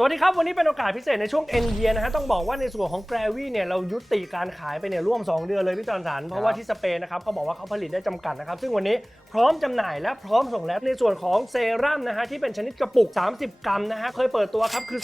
สวัสดีครับ วันนี้เป็นโอกาสพิเศษในช่วง N Year นะฮะต้องบอกว่าในส่วนของ g r a v y เนี่ยเรายุติการขายไปเนี่ยร่วม 2 เดือนเลยพี่จอนสันเพราะว่าที่สเปนนะครับเขาบอกว่าเขาผลิตได้จำกัดนะครับซึ่งวันนี้พร้อมจำหน่ายและพร้อมส่งแล้วในส่วนของเซรั่มนะฮะที่เป็นชนิดกระปุก 30 กรัมนะฮะเคยเปิดตัวครับคือ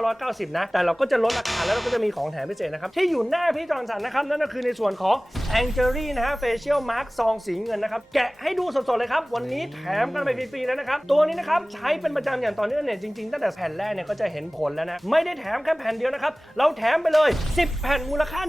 2,990 นะ แต่เราก็จะลดราคาแล้วเราก็จะมีของแถมพิเศษนะครับที่อยู่หน้าพี่จอนสันนะครับนั่นก็คือในส่วนของ a n g e l y นะฮะ Facial Mask ซองสีเงินนะครับแกะให้ดูสดๆเลยครับวันนี้แถมกันไปฟรีๆแล้วนะครับตัวนี้นะครับใช้เป็นประจำอย่างต่อเนื่องเนี่ยจริงๆตั้งแต่แผ่นแรกเนี่ยก็จะเห็นผลแล้วนะ ไม่ได้แถมแค่แผ่นเดียวนะครับ เราแถมไปเลย 10 แผ่นมูลค่า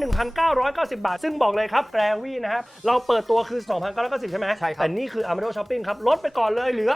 1,990 บาท ซึ่งบอกเลยครับแกรวี่นะฮะเราเปิดตัวคือ 2,990 ใช่ไหมใช่ครับแต่นี่คือ Amado Shopping ครับลดไปก่อนเลยเหลือ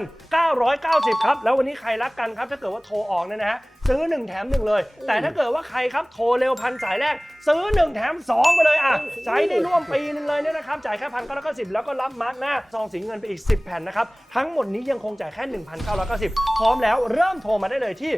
1,990 ครับ แล้ววันนี้ใครรักกันครับถ้าเกิดว่าโทรออกเนี่ยนะฮะ ซื้อ 1 แถม 1 เลย แต่ถ้าเกิดว่าใครครับโทรเร็วพันสายแรก ซื้อ 1 แถม 2 ไปเลยอะใช้ได้ร่วมปีนึงเลยเนี่ยนะครับจ่ายแค่พันเก้าร้อยเก้าสิบแล้วก็รับมาร์กหน้าซองสีเงินไปอีก 10 แผ่นนะครับทั้งหมดนี้ยังคงจ่ายแค่ 1,990 พร้อมแล้วเริ่มโทรมาได้เลยที่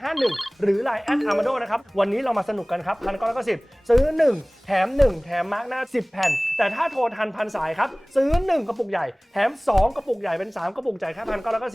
1451 หรือ Line แอดอามาโดนะครับวันนี้เรามาสนุกกันครับ1,990ซื้อ 1 แถม 1 แถมมาร์กหน้า 10 แผ่น แต่ถ้าโทรทันพันสายครับซื้อ 1 กระปุกใหญ่แถม 2 กระปุกใหญ่เป็น 3 กระปุกจ่ายแค่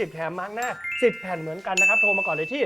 1,990แถมมาร์กหน้า 10 แผ่นเหมือนกันนะครับโทรมาก่อนเลยที่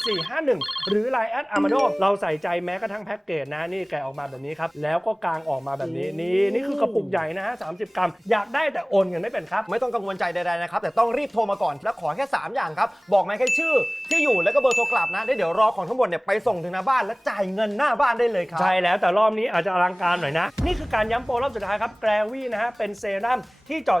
1451 หรือ Line แอดอามาโดเราใส่ใจแม้กระทั่งแพ็กเกจนะนี่แกะออกมาแบบนี้ครับ แล้วก็กางออกมาแบบนี้นี่นี่คือกระปุกใหญ่นะฮะ30 กรัม อยากได้แต่โอนเงินไม่เป็นครับ ไม่ต้องกังวลใจใดๆนะครับ แต่ต้องรีบโทรมาก่อน และขอแค่ 3 อย่างครับ บอกมาแค่ชื่อ ที่อยู่แล้วก็เบอร์โทรกลับนะได้เดี๋ยวรอของทั้งหมดเนี่ยไปส่งถึงหน้าบ้านและจ่ายเงินหน้าบ้านได้เลยครับใช่แล้วแต่รอบนี้อาจจะอลังการหน่อยนะ นี่คือการย้ำโปรรอบสุดท้ายครับแกรวี่นะฮะเป็นเซรั่มที่เจาะ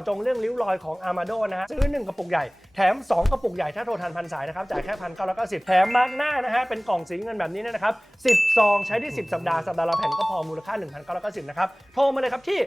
จงเรื่องริ้วรอยของอามาโดนะฮะซื้อ1กระปุกใหญ่แถม 2 กระปุกใหญ่ถ้าโทรทันพันสายนะครับจ่ายแค่พันเก้าร้อยเก้าสิบแถมมาร์กหน้านะฮะเป็นกล่องสีเงินแบบนี้นะครับสิบซองใช้ได้สิบสัปดาห์สัปดาห์ละแผ่นก็พอมูลค่า1,990นเก้าร้อยเก้าสิบนะครับโทรมาเลยครับที่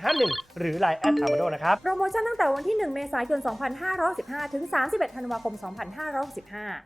1451หรือ Line แอดอามาโดนะครับโปรโมชั่นตั้งแต่วันที่ 1 เมษายน 2515 ถึง 31 ธันวาคม 2565